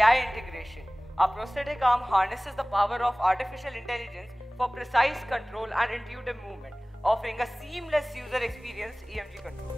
AI integration. Our prosthetic arm harnesses the power of artificial intelligence for precise control and intuitive movement, offering a seamless user experience EMG control.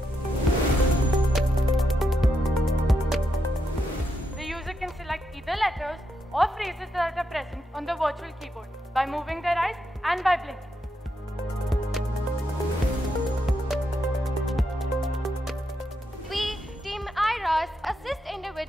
The user can select either letters or phrases that are present on the virtual keyboard by moving their eyes and by blinking.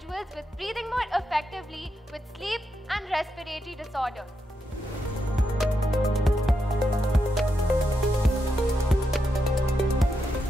Individuals with breathing more effectively with sleep and respiratory disorders.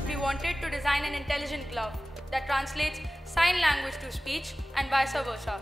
We wanted to design an intelligent glove that translates sign language to speech and vice versa.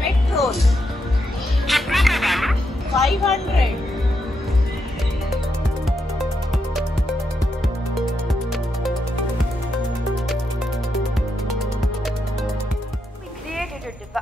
Petrol. 500.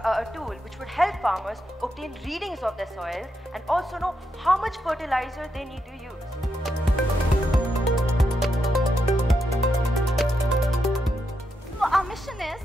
A, uh, a tool which would help farmers obtain readings of their soil and also know how much fertilizer they need to use. So our mission is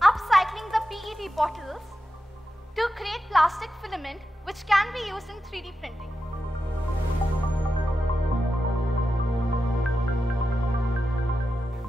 upcycling the PET bottles to create plastic filament which can be used in 3D printing.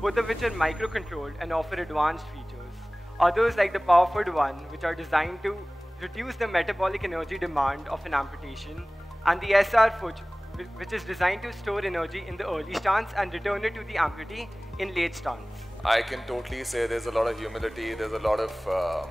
both of which are micro-controlled and offer advanced features. Others, like the PowerFoot One, which are designed to reduce the metabolic energy demand of an amputation, and the SR Foot, which is designed to store energy in the early stance and return it to the amputee in late stance. I can totally say there's a lot of humility, there's a lot of uh,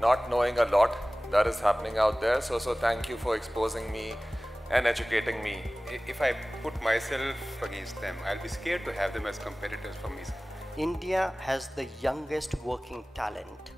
not knowing a lot that is happening out there. So, so thank you for exposing me and educating me. If I put myself against them, I'll be scared to have them as competitors for me. India has the youngest working talent,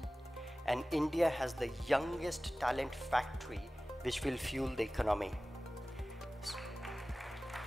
and India has the youngest talent factory which will fuel the economy.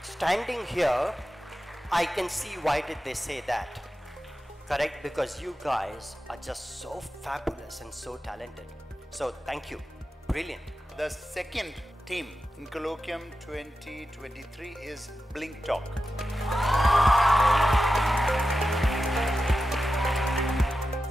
Standing here, I can see why did they say that. Correct? Because you guys are just so fabulous and so talented. So thank you. Brilliant. The second team in Colloquium 2023 is BlinkTalk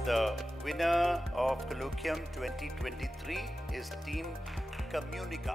the winner of Colloquium 2023 is Team Communica.